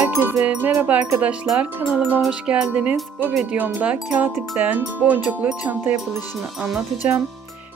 Herkese merhaba arkadaşlar. Kanalıma hoş geldiniz. Bu videomda kağıt ipten boncuklu çanta yapılışını anlatacağım.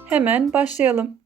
Hemen başlayalım.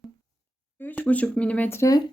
3,5 mm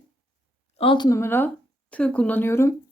6 numara tığ kullanıyorum.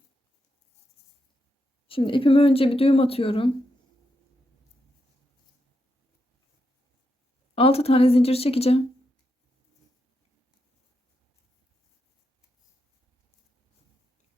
Şimdi ipime önce bir düğüm atıyorum. 6 tane zincir çekeceğim.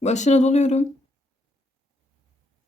Başına doluyorum.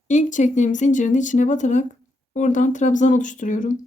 İlk çektiğim zincirin içine batarak buradan trabzan oluşturuyorum.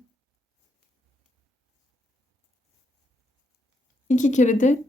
İki kere de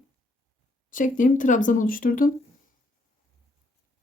çektiğim trabzan oluşturdum.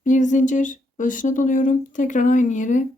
Bir zincir başına doluyorum. Tekrar aynı yere.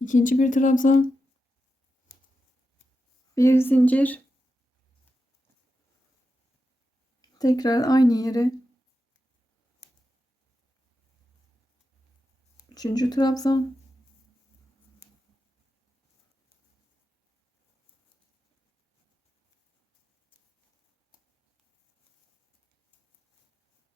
İkinci bir trabzan. Bir zincir. Tekrar aynı yere. Üçüncü trabzan.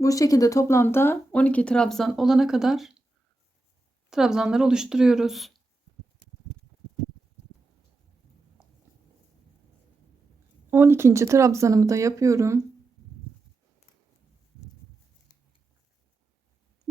Bu şekilde toplamda 12 trabzan olana kadar trabzanları oluşturuyoruz. On ikinci trabzanımı da yapıyorum.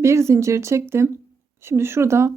Bir zincir çektim. Şimdi şurada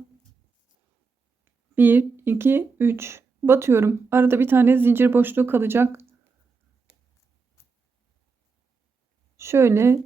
1 2 3 batıyorum. Arada bir tane zincir boşluğu kalacak. Şöyle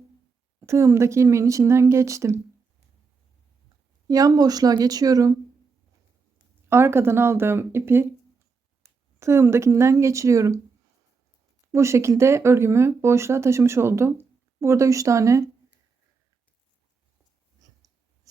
tığımdaki ilmeğin içinden geçtim. Yan boşluğa geçiyorum. Arkadan aldığım ipi tığımdakinden geçiriyorum. Bu şekilde örgümü boşluğa taşımış oldum. Burada 3 tane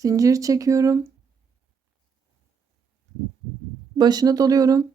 zincir çekiyorum. Başına doluyorum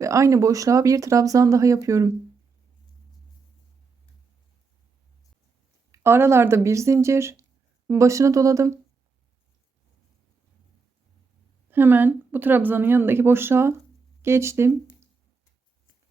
ve aynı boşluğa bir trabzan daha yapıyorum. Aralarda bir zincir, başına doladım. Hemen bu trabzanın yanındaki boşluğa geçtim.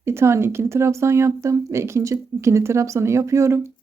Bir tane ikili trabzan yaptım ve ikinci ikili trabzanı yapıyorum.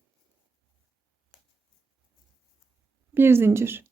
Bir zincir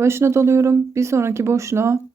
başına doluyorum. Bir sonraki boşluğa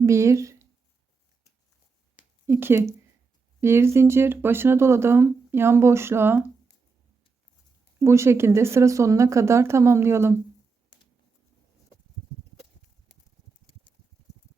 1 2 bir zincir başına doladım. Yan boşluğa bu şekilde sıra sonuna kadar tamamlayalım.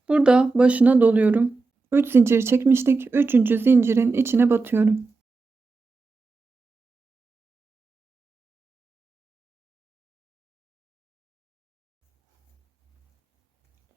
Burada başına doluyorum. 3 zincir çekmiştik. 3. zincirin içine batıyorum.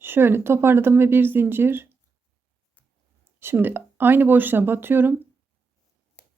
Şöyle toparladım ve bir zincir. Şimdi aynı boşluğa batıyorum.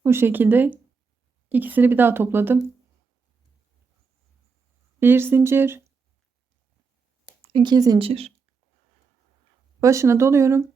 Bu şekilde ikisini bir daha topladım. Bir zincir. iki zincir. Başına doluyorum.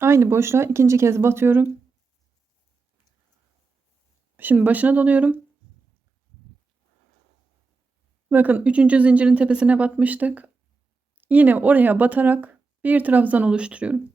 Aynı boşluğa ikinci kez batıyorum. Şimdi başına doluyorum. Bakın üçüncü zincirin tepesine batmıştık. Yine oraya batarak bir trabzan oluşturuyorum.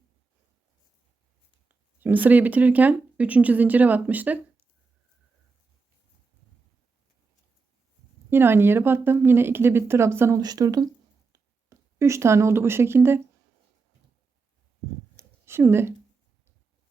Şimdi sırayı bitirirken 3. zincire batmıştık. Yine aynı yere battım. Yine ikili bir trabzan oluşturdum. 3 tane oldu bu şekilde. Şimdi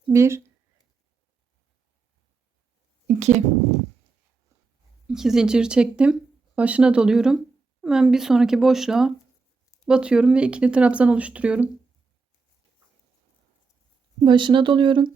1 2 2 zincir çektim. Başına doluyorum. Hemen bir sonraki boşluğa batıyorum ve ikili trabzan oluşturuyorum. Başına doluyorum.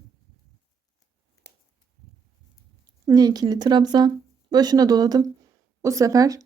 Yine ikili trabzan. Başına doladım. Bu sefer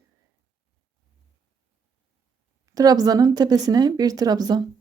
trabzanın tepesine bir trabzan.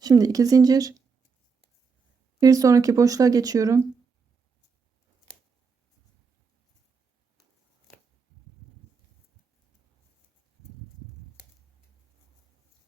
Şimdi iki zincir. Bir sonraki boşluğa geçiyorum.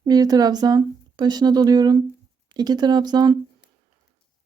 Bir trabzan. Başına doluyorum. İki trabzan.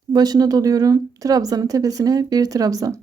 Başına doluyorum. Trabzanın tepesine bir trabzan.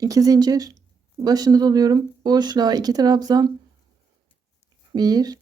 İki zincir. Başına doluyorum. Boşluğa iki trabzan. Bir.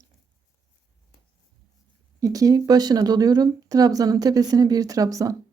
iki. Başına doluyorum. Trabzanın tepesine bir trabzan.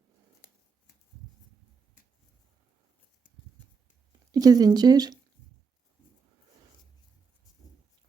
2 zincir.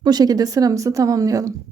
Bu şekilde sıramızı tamamlayalım.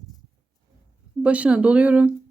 Başına doluyorum.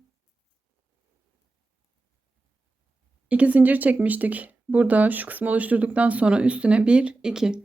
2 zincir çekmiştik. Burada şu kısmı oluşturduktan sonra üstüne 1 2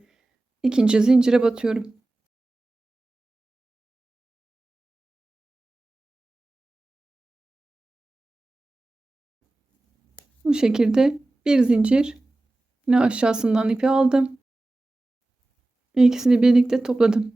ikinci zincire batıyorum. Bu şekilde bir zincir yine aşağısından ipi aldım. İkisini birlikte topladım.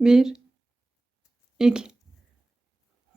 1 2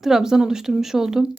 trabzan oluşturmuş oldum.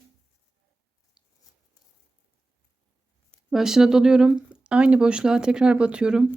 Başına doluyorum. Aynı boşluğa tekrar batıyorum.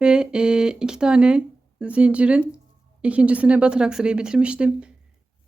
Ve e, iki tane zincirin ikincisine batarak sırayı bitirmiştim.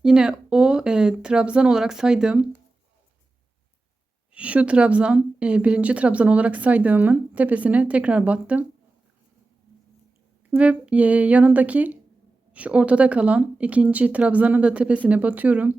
Yine o e, trabzan olarak saydığım şu trabzan e, birinci trabzan olarak saydığımın tepesine tekrar battım. Ve e, yanındaki şu ortada kalan ikinci trabzanın da tepesine batıyorum.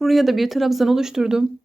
Buraya da bir trabzan oluşturdum.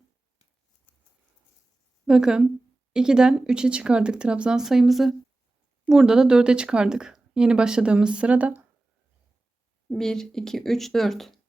Bakın 2'den 3'e çıkardık trabzan sayımızı. Burada da 4'e çıkardık. Yeni başladığımız sırada 1 2 3 4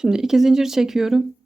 Şimdi 2 zincir çekiyorum.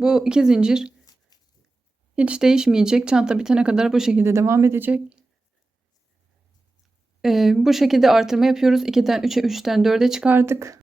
Bu 2 zincir hiç değişmeyecek. Çanta bitene kadar bu şekilde devam edecek. Ee, bu şekilde artırma yapıyoruz. 2'den 3'e 3'ten 4'e çıkardık.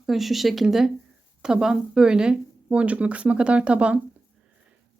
Bakın şu şekilde taban böyle boncuklu kısma kadar taban.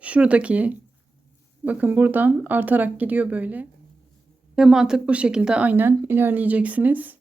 Şuradaki bakın buradan artarak gidiyor böyle. Ve mantık bu şekilde aynen ilerleyeceksiniz.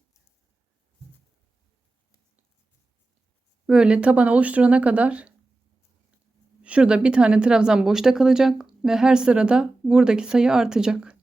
Böyle taban oluşturana kadar şurada bir tane trabzan boşta kalacak ve her sırada buradaki sayı artacak.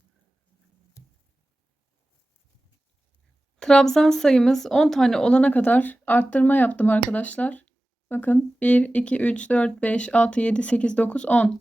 Trabzan sayımız 10 tane olana kadar arttırma yaptım arkadaşlar. Bakın 1, 2, 3, 4, 5, 6, 7, 8, 9, 10.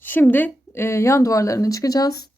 Şimdi e, yan duvarlarını çıkacağız.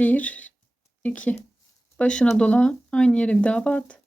Bir, iki. Başına dola. Aynı yere bir daha bat.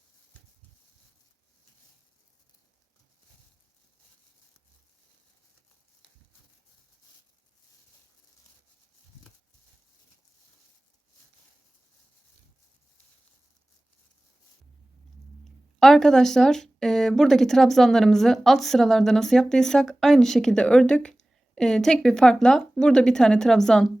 Arkadaşlar e, buradaki trabzanlarımızı alt sıralarda nasıl yaptıysak aynı şekilde ördük. E, tek bir farkla burada bir tane trabzan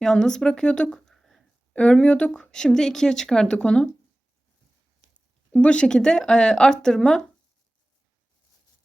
yalnız bırakıyorduk. Örmüyorduk. Şimdi ikiye çıkardık onu. Bu şekilde e, arttırma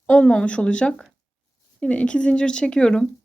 olmamış olacak. Yine iki zincir çekiyorum.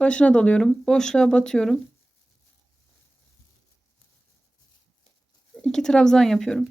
Başına doluyorum. Boşluğa batıyorum. İki trabzan yapıyorum.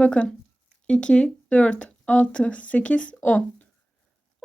Bakın 2, 4, 6, 8, 10.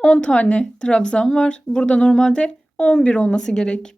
10 tane trabzan var. Burada normalde 11 olması gerek.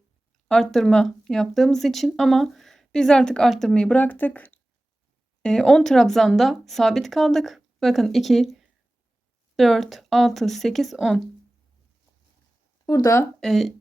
Arttırma yaptığımız için ama biz artık arttırmayı bıraktık. 10 trabzanda sabit kaldık. Bakın 2, 4, 6, 8, 10. Burada e,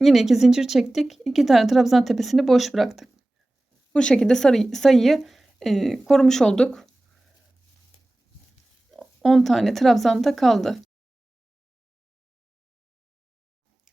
yine iki zincir çektik. 2 tane trabzan tepesini boş bıraktık. Bu şekilde sayı, sayıyı e, korumuş olduk. 10 tane trabzanda kaldı.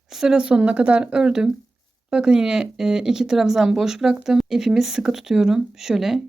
Sıra sonuna kadar ördüm. Bakın yine e, iki trabzan boş bıraktım. İpimi sıkı tutuyorum. Şöyle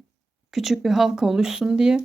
küçük bir halka oluşsun diye.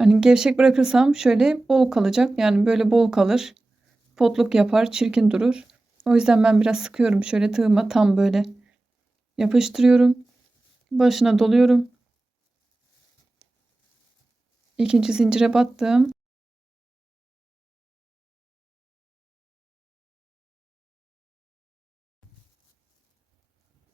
Yani gevşek bırakırsam şöyle bol kalacak. Yani böyle bol kalır. Potluk yapar, çirkin durur. O yüzden ben biraz sıkıyorum. Şöyle tığıma tam böyle yapıştırıyorum. Başına doluyorum. İkinci zincire battım.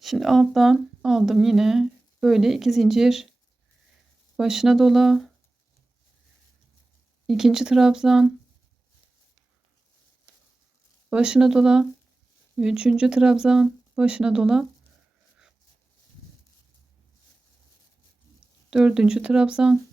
Şimdi alttan aldım yine. Böyle iki zincir başına dola. İkinci trabzan başına dola. Üçüncü trabzan başına dola. Dördüncü trabzan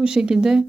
bu şekilde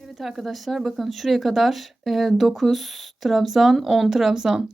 Evet arkadaşlar bakın şuraya kadar e, 9 trabzan 10 trabzan.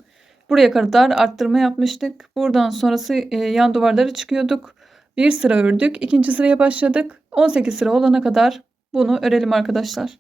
Buraya kadar arttırma yapmıştık. Buradan sonrası e, yan duvarları çıkıyorduk. Bir sıra ördük. ikinci sıraya başladık. 18 sıra olana kadar bunu örelim arkadaşlar.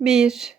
1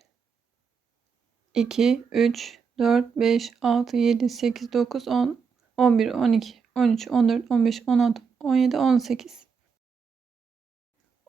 2 3 4 5 6 7 8 9 10 11 12 13 14 15 16 17 18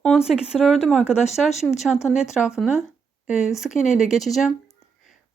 18 sıra ördüm arkadaşlar. Şimdi çantanın etrafını e, sık iğne ile geçeceğim.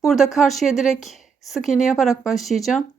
Burada karşıya direkt sık iğne yaparak başlayacağım.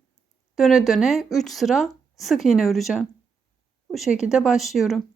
Döne döne 3 sıra sık iğne öreceğim. Bu şekilde başlıyorum.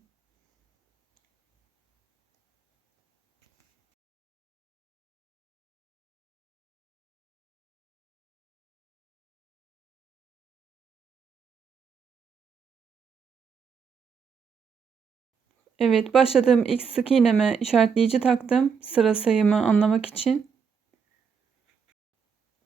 Evet başladığım ilk sık iğneme işaretleyici taktım. Sıra sayımı anlamak için.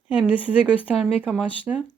Hem de size göstermek amaçlı.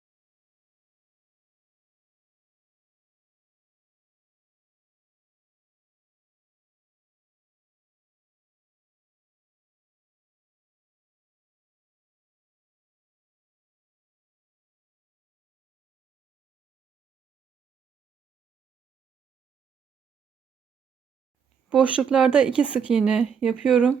Boşluklarda iki sık iğne yapıyorum.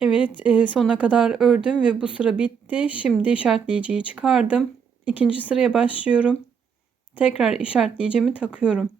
Evet, e, sonuna kadar ördüm ve bu sıra bitti. Şimdi işaretleyiciyi çıkardım. İkinci sıraya başlıyorum. Tekrar işaretleyicimi takıyorum.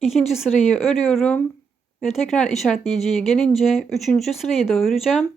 İkinci sırayı örüyorum ve tekrar işaretleyiciye gelince üçüncü sırayı da öreceğim.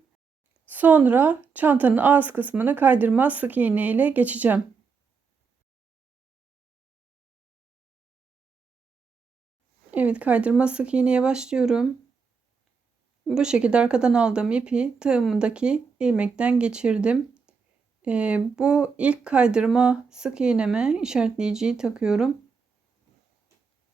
Sonra çantanın ağız kısmını kaydırma sık iğne ile geçeceğim. Evet kaydırma sık iğneye başlıyorum. Bu şekilde arkadan aldığım ipi tığımdaki ilmekten geçirdim. Ee, bu ilk kaydırma sık iğneme işaretleyiciyi takıyorum.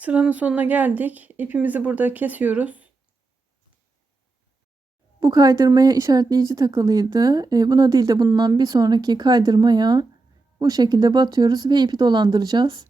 Sıranın sonuna geldik. İpimizi burada kesiyoruz. Bu kaydırmaya işaretleyici takılıydı. E, buna değil de bundan bir sonraki kaydırmaya bu şekilde batıyoruz ve ipi dolandıracağız.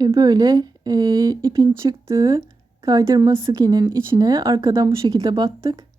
E, böyle e, ipin çıktığı kaydırma sık iğnenin içine arkadan bu şekilde battık.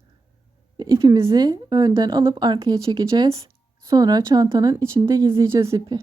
İpimizi önden alıp arkaya çekeceğiz. Sonra çantanın içinde gizleyeceğiz ipi.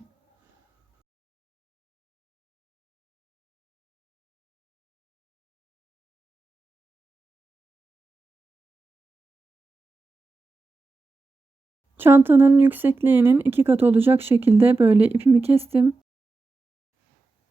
Çantanın yüksekliğinin iki kat olacak şekilde böyle ipimi kestim.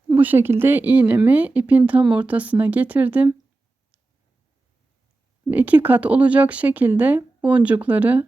Bu şekilde iğnemi ipin tam ortasına getirdim. İki kat olacak şekilde boncukları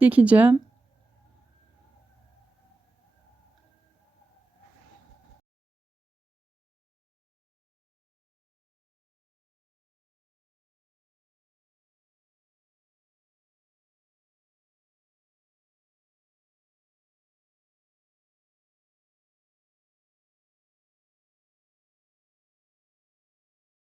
dikeceğim.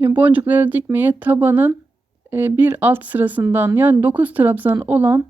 Boncukları dikmeye tabanın e, bir alt sırasından yani 9 trabzan olan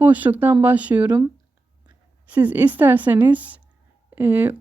boşluktan başlıyorum. Siz isterseniz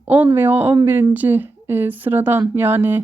10 e, veya 11. sıradan yani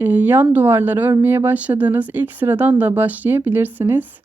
yan duvarları örmeye başladığınız ilk sıradan da başlayabilirsiniz.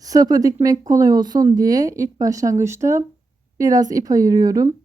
Sapı dikmek kolay olsun diye ilk başlangıçta biraz ip ayırıyorum.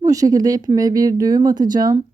Bu şekilde ipime bir düğüm atacağım.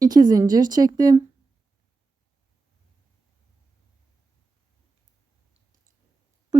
İki zincir çektim.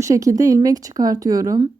Bu şekilde ilmek çıkartıyorum.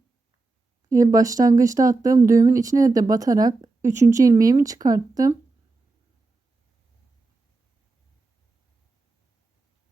Ve başlangıçta attığım düğümün içine de batarak 3. ilmeğimi çıkarttım.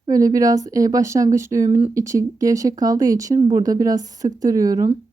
Böyle biraz e, başlangıç düğümün içi gevşek kaldığı için burada biraz sıktırıyorum.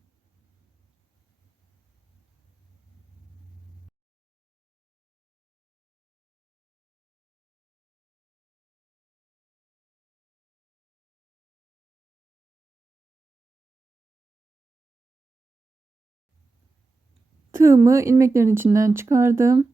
Tığımı ilmeklerin içinden çıkardım.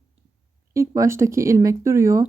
İlk baştaki ilmek duruyor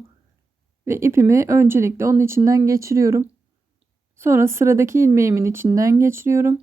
ve ipimi öncelikle onun içinden geçiriyorum. Sonra sıradaki ilmeğimin içinden geçiriyorum.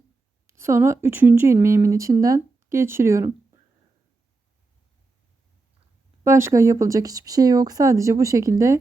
Sonra üçüncü ilmeğimin içinden geçiriyorum. Başka yapılacak hiçbir şey yok. Sadece bu şekilde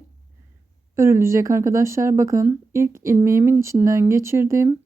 örülecek arkadaşlar. Bakın ilk ilmeğimin içinden geçirdim.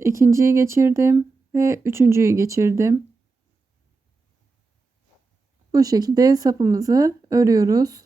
ikinciyi geçirdim ve üçüncüyü geçirdim. Bu şekilde sapımızı örüyoruz.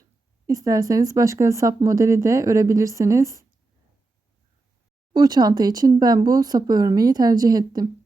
İsterseniz başka sap modeli de örebilirsiniz. Bu çanta için ben bu sapı örmeyi tercih ettim.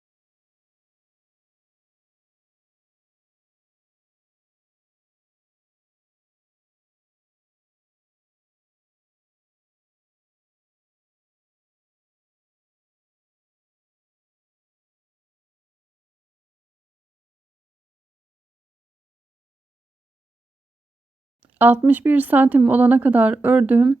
...61 santim olana kadar ördüm.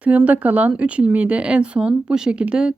Tığımda kalan 3 ilmeği de en son bu şekilde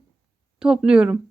topluyorum.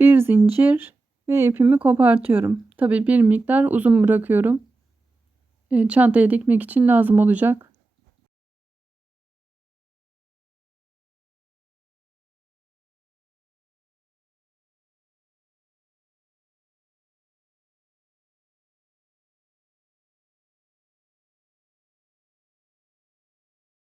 Bir zincir ve ipimi kopartıyorum. Tabi bir miktar uzun bırakıyorum. E, çantaya dikmek için lazım olacak.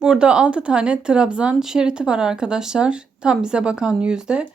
Burada 6 tane trabzan şeriti var arkadaşlar. Tam bize bakan yüzde.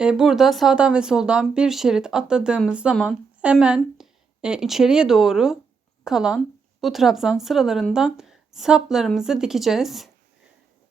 E, burada sağdan ve soldan bir şerit atladığımız zaman hemen e, içeriye doğru kalan bu trabzan sıralarından saplarımızı dikeceğiz.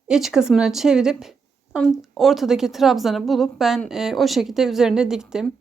İç kısmını çevirip tam ortadaki trabzanı bulup ben e, o şekilde üzerine diktim.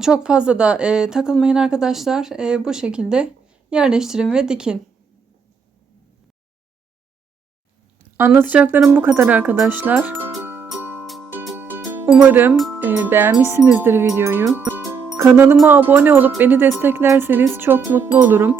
Çok fazla da e, takılmayın arkadaşlar. E, bu şekilde yerleştirin ve dikin. Anlatacaklarım bu kadar arkadaşlar. Umarım e, beğenmişsinizdir videoyu. Kanalıma abone olup beni desteklerseniz çok mutlu olurum.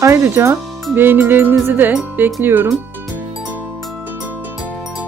Ayrıca beğenilerinizi de bekliyorum.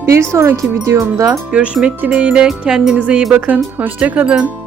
Bir sonraki videomda görüşmek dileğiyle kendinize iyi bakın. Hoşçakalın.